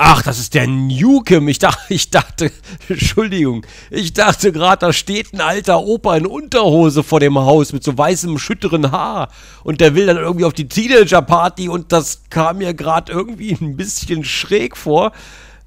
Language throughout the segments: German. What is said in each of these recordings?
Ach, das ist der Newcom. Ich dachte, ich dachte, Entschuldigung, ich dachte gerade, da steht ein alter Opa in Unterhose vor dem Haus mit so weißem, schütteren Haar. Und der will dann irgendwie auf die Teenager-Party und das kam mir gerade irgendwie ein bisschen schräg vor.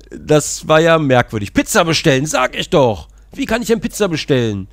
Das war ja merkwürdig. Pizza bestellen, sag ich doch. Wie kann ich denn Pizza bestellen?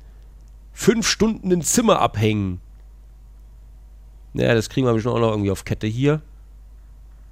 Fünf Stunden im Zimmer abhängen. Naja, das kriegen wir bestimmt auch noch irgendwie auf Kette hier.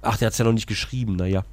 Ach, der hat es ja noch nicht geschrieben, naja.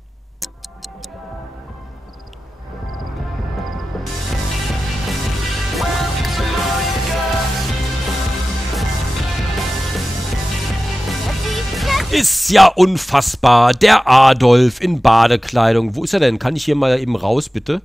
Ist ja unfassbar. Der Adolf in Badekleidung. Wo ist er denn? Kann ich hier mal eben raus, bitte?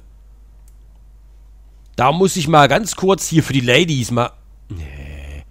Da muss ich mal ganz kurz hier für die Ladies mal... Nee.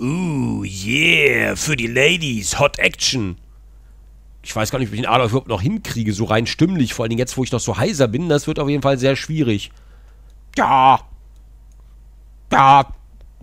Uh, yeah, für die Ladies. Hot Action. Ich weiß gar nicht, ob ich den Adolf überhaupt noch hinkriege, so rein stimmlich. Vor allem jetzt, wo ich noch so heiser bin. Das wird auf jeden Fall sehr schwierig. Ja. Ja.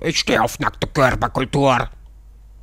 Ich stehe auf nackte Körperkultur.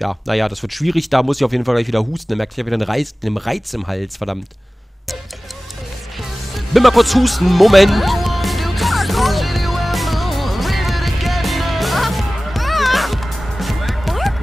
Ja, naja, das wird schwierig. Da muss ich auf jeden Fall gleich wieder husten. Dann merke ich ja wieder einen Reiz, einen Reiz im Hals, verdammt. Bin mal kurz husten. Moment.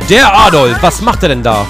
Der Adolf, was macht er denn da?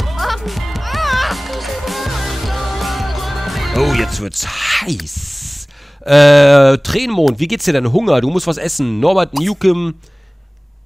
Oh, jetzt wird's heiß. Äh, Tränenmond, wie geht's dir denn? Hunger, du musst was essen. Norbert Newcomb,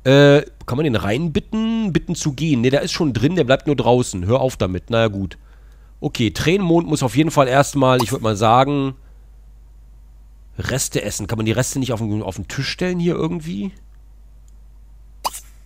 äh, kann man den reinbitten? Bitten zu gehen. Ne, der ist schon drin, der bleibt nur draußen. Hör auf damit. Naja, gut. Okay, Tränenmond muss auf jeden Fall erstmal, ich würde mal sagen, Reste essen. Kann man die Reste nicht auf den, auf den Tisch stellen hier irgendwie?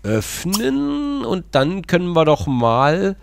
Öffnen und dann können wir doch mal...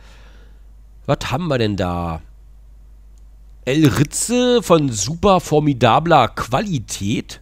Was haben wir denn da? El Ritze von super formidabler Qualität.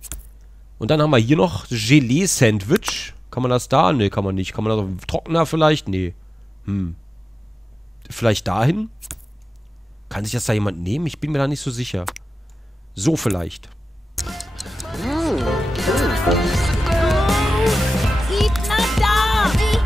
Und dann haben wir hier noch Gelee-Sandwich. Kann man das da? Ne, kann man nicht. Kann man das auf Trockner vielleicht? Nee. Hm. Vielleicht dahin? Kann sich das da jemand nehmen? Ich bin mir da nicht so sicher. So vielleicht.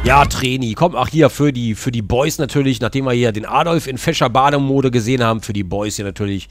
Ja, Treni, komm, ach hier, für die, für die Boys natürlich, nachdem wir hier den Adolf in fescher Bademode gesehen haben, für die Boys hier natürlich,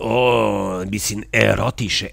oh, ein bisschen erotische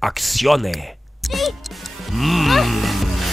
Aktionen. Mmh.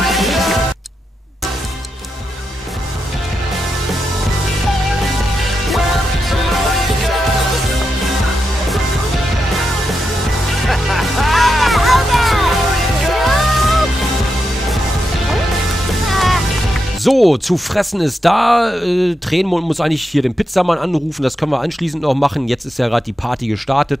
So, zu fressen ist da. Äh, Tränenmond muss eigentlich hier den Pizzamann anrufen. Das können wir anschließend noch machen. Jetzt ist ja gerade die Party gestartet.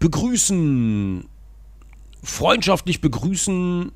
Begrüßen freundschaftlich begrüßen.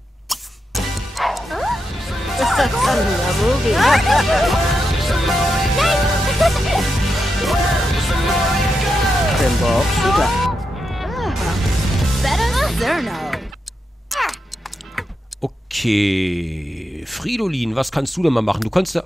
Okay. Fridolin, was kannst du denn mal machen? Du kannst ja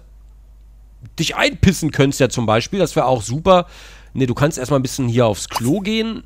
dich einpissen könntest ja zum Beispiel. Das wäre auch super. Ne, du kannst erstmal ein bisschen hier aufs Klo gehen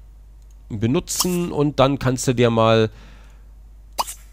benutzen und dann kannst du dir mal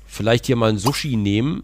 vielleicht hier mal ein Sushi nehmen.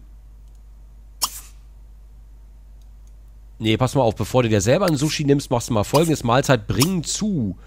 Nee, pass mal auf, bevor du dir selber ein Sushi nimmst, machst du mal folgendes Mahlzeit bringen zu.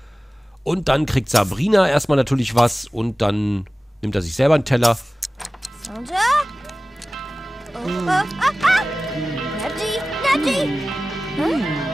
Und dann kriegt Sabrina erstmal natürlich was und dann nimmt er sich selber einen Teller. Mm.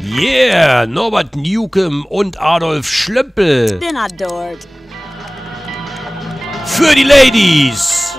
Yeah, Norbert Newcomb und Adolf Schlömpel. Bin adored. Für die Ladies.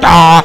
Da.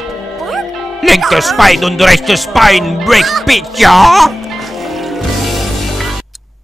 Linkes Bein und rechtes Bein. Breakbeat, ja?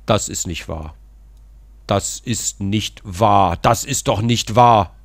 Das ist nicht wahr. Das ist nicht wahr. Das ist doch nicht wahr.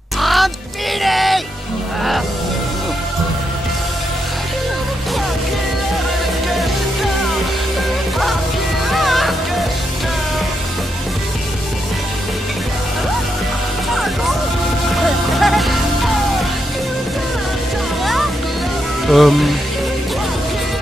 Ähm,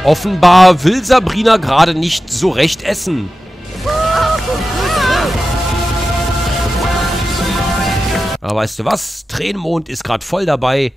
offenbar will Sabrina gerade nicht so recht essen. Aber weißt du was? Tränenmond ist gerade voll dabei.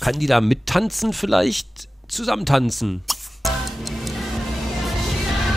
Kann die da mittanzen vielleicht? Zusammen tanzen.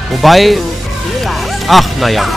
Wobei... Ach, naja.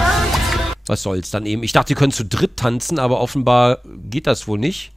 Was soll's dann eben. Ich dachte, sie können zu dritt tanzen, aber offenbar geht das wohl nicht.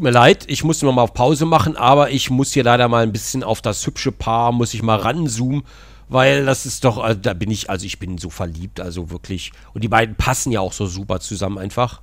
Tut mir leid, ich musste mal auf Pause machen, aber ich muss hier leider mal ein bisschen auf das hübsche Paar, muss ich mal ranzoomen, weil das ist doch, also da bin ich, also ich bin so verliebt, also wirklich. Und die beiden passen ja auch so super zusammen einfach.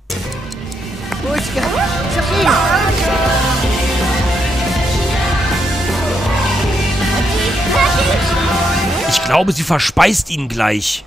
Ich glaube, sie verspeist ihn gleich.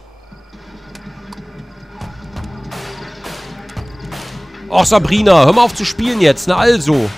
Och, Sabrina, hör mal auf zu spielen jetzt. Na also.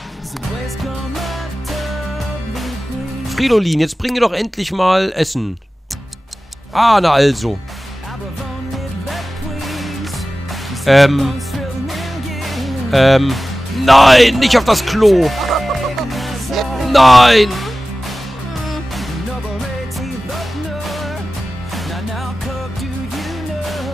Fridolin, jetzt bring ihr doch endlich mal Essen. Ah, na also. Ähm. Ähm. Nein, nicht auf das Klo. Nein.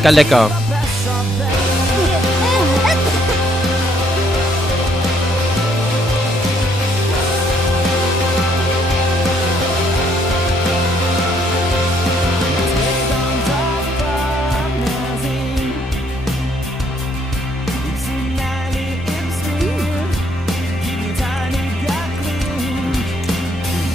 Lecker, lecker.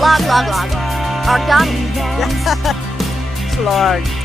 Log, log, log. Origami. Lord.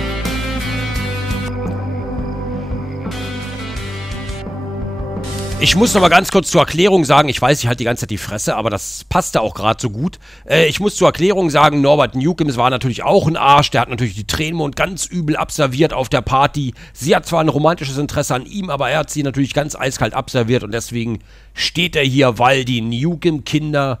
Ich muss noch mal ganz kurz zur Erklärung sagen, ich weiß, ich halte die ganze Zeit die Fresse, aber das passte auch gerade so gut. Äh, ich muss zur Erklärung sagen, Norbert Newcombs war natürlich auch ein Arsch. Der hat natürlich die Tränenmond ganz übel abserviert auf der Party. Sie hat zwar ein romantisches Interesse an ihm, aber er hat sie natürlich ganz eiskalt abserviert und deswegen steht er hier, weil die Newcomb-Kinder...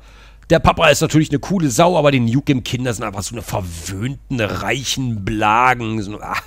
Der Papa ist natürlich eine coole Sau, aber die Newcomb-Kinder sind einfach so eine verwöhnten, reichen Blagen. So, ach,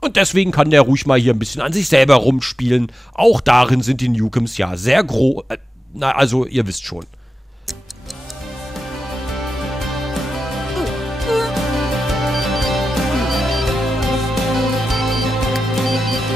und deswegen kann der ruhig mal hier ein bisschen an sich selber rumspielen. Auch darin sind die Newcombs ja sehr groß. Äh, na, also ihr wisst schon.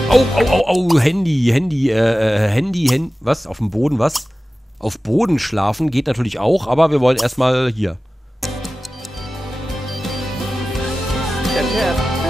Au, au, au, au, Handy, Handy, äh, äh, Handy, Handy, was? Auf dem Boden, was? Auf Boden schlafen geht natürlich auch, aber wir wollen erstmal hier. Sugar.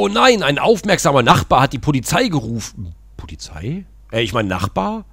Oh nein, ein aufmerksamer Nachbar hat die Polizei gerufen. Polizei? Äh, ich meine Nachbar?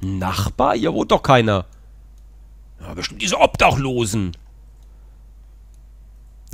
Nachbar? Hier wohnt doch keiner. Ja, bestimmt diese Obdachlosen.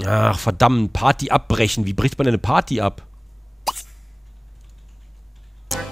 Ach, verdammt, Party abbrechen. Wie bricht man denn eine Party ab?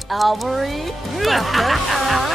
Albury.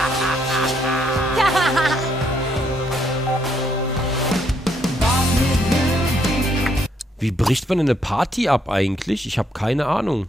Wie bricht man eine Party ab eigentlich? Ich habe keine Ahnung.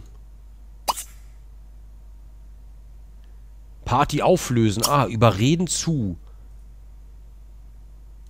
Party auflösen. Ah, überreden zu.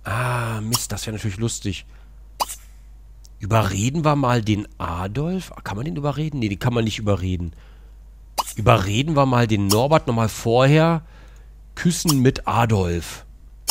Ah, Mist, das wäre natürlich lustig. Überreden wir mal den Adolf? Kann man den überreden? Nee, den kann man nicht überreden. Überreden wir mal den Norbert nochmal vorher. Küssen mit Adolf.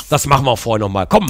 Das machen wir vorher nochmal. Komm!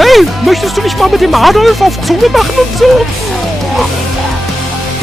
Hey, möchtest du nicht mal mit dem Adolf auf Zunge machen und so?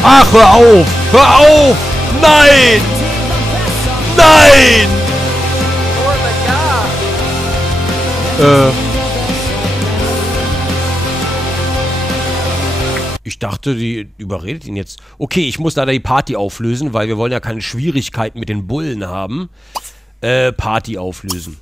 Ach, hör auf! Hör auf! Nein! Nein! Äh. Ich dachte, die überredet ihn jetzt. Okay, ich muss leider die Party auflösen, weil wir wollen ja keine Schwierigkeiten mit den Bullen haben. Äh, Party auflösen.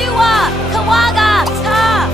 Sabadua! Kawaga! Ta!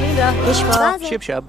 Linda. Ishwa. Ship Shub.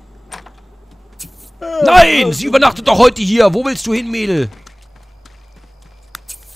Nein, sie übernachtet doch heute hier. Wo willst du hin, Mädel?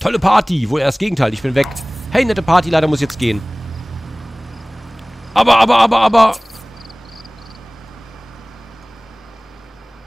Tolle Party. Wohl das Gegenteil. Ich bin weg. Hey, nette Party. Leider muss ich jetzt gehen. Aber, aber, aber, aber...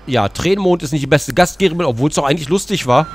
Ja, Tränenmond ist nicht die beste Gastgeberin, obwohl es doch eigentlich lustig war.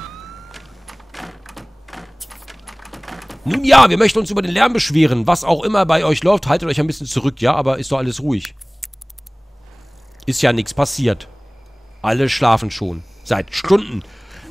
Nun ja, wir möchten uns über den Lärm beschweren. Was auch immer bei euch läuft, haltet euch ein bisschen zurück, ja? Aber ist doch alles ruhig. Ist ja nichts passiert. Alle schlafen schon. Seit Stunden.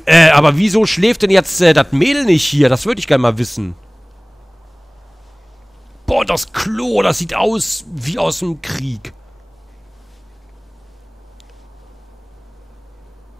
Äh, aber wieso schläft denn jetzt äh, das Mädel nicht hier? Das würde ich gerne mal wissen. Boah, das Klo, das sieht aus wie aus dem Krieg.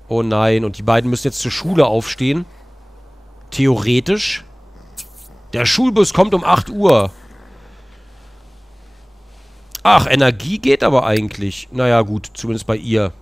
Oh nein, und die beiden müssen jetzt zur Schule aufstehen. Theoretisch. Der Schulbus kommt um 8 Uhr. Ach, Energie geht aber eigentlich. Naja, gut, zumindest bei ihr.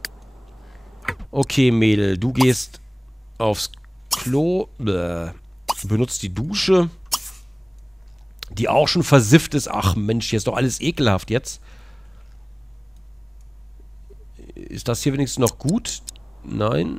Okay, Mädel, du gehst aufs Klo. Bäh. Benutzt die Dusche. Die auch schon versifft ist. Ach Mensch, hier ist doch alles ekelhaft jetzt. Ist das hier wenigstens noch gut? Nein.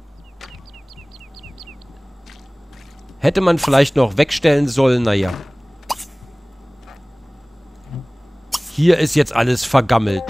Hätte man vielleicht noch wegstellen sollen, naja. Hier ist jetzt alles vergammelt.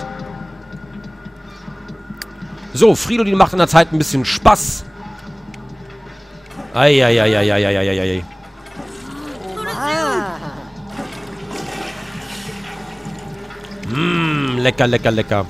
So, Fridolin macht in der Zeit ein bisschen Spaß. Eieieiei. Mmm, lecker, lecker, lecker.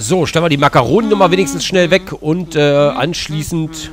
So, stellen wir die Makaronen mal wenigstens schnell weg und äh, anschließend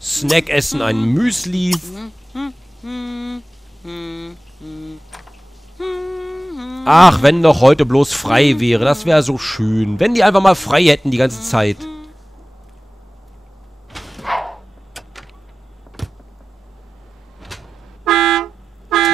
Snack essen, ein Müsli. Ach, wenn doch heute bloß frei wäre, das wäre so schön. Wenn die einfach mal frei hätten die ganze Zeit.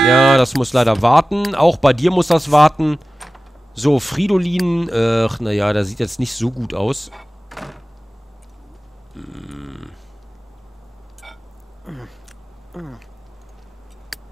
Ja, das muss leider warten. Auch bei dir muss das warten. So, Fridolin. Ach, naja, der sieht jetzt nicht so gut aus. Hm.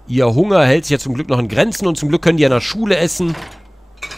Ihr Hunger hält sich ja zum Glück noch in Grenzen und zum Glück können die an der Schule essen.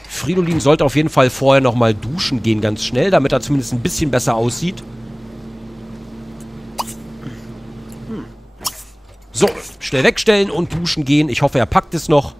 Fridolin sollte auf jeden Fall vorher nochmal duschen gehen, ganz schnell, damit er zumindest ein bisschen besser aussieht. So, schnell wegstellen und duschen gehen. Ich hoffe, er packt es noch.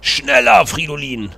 Schneller, Fridolin!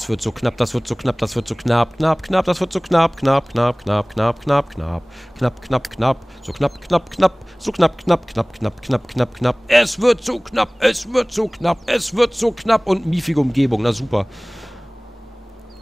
Das wird so knapp, das wird so knapp, das wird so knapp, knapp, knapp, das wird so knapp, knapp, knapp, knapp, knapp, knapp, knapp, knapp, knapp, knapp, so knapp, knapp, knapp, so knapp, knapp, knapp, knapp, knapp, knapp, knapp. Es wird so knapp, es wird so knapp, es wird so knapp und miefige Umgebung, na super.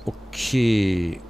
Okay.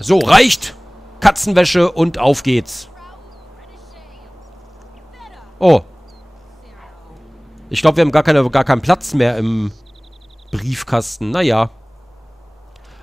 So, reicht. Katzenwäsche und auf geht's. Oh. Ich glaube, wir haben gar, keine, gar keinen Platz mehr im Briefkasten. Naja.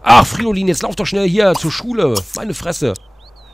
Ach, Fridolin, jetzt lauf doch schnell hier zur Schule. Meine Fresse.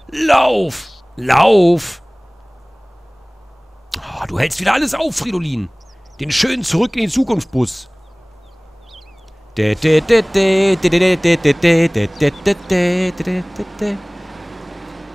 Lauf! Lauf! Oh, du hältst wieder alles auf, Fridolin. Den schönen Zurück in den Zukunftsbus.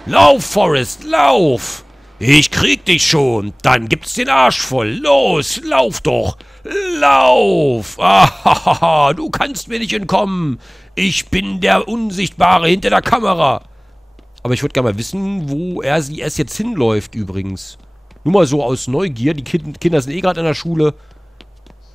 Lauf, Forrest, lauf! Ich krieg dich schon. Dann gibt's den Arsch voll. Los, lauf doch. Lauf. Ah, du kannst mir nicht entkommen. Ich bin der Unsichtbare hinter der Kamera. Aber ich würde gerne mal wissen, wo er sie erst jetzt hinläuft übrigens. Nur mal so aus Neugier. Die kind Kinder sind eh gerade in der Schule.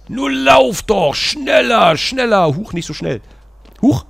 Nur lauf doch. Schneller, schneller. Huch, nicht so schnell. Huch.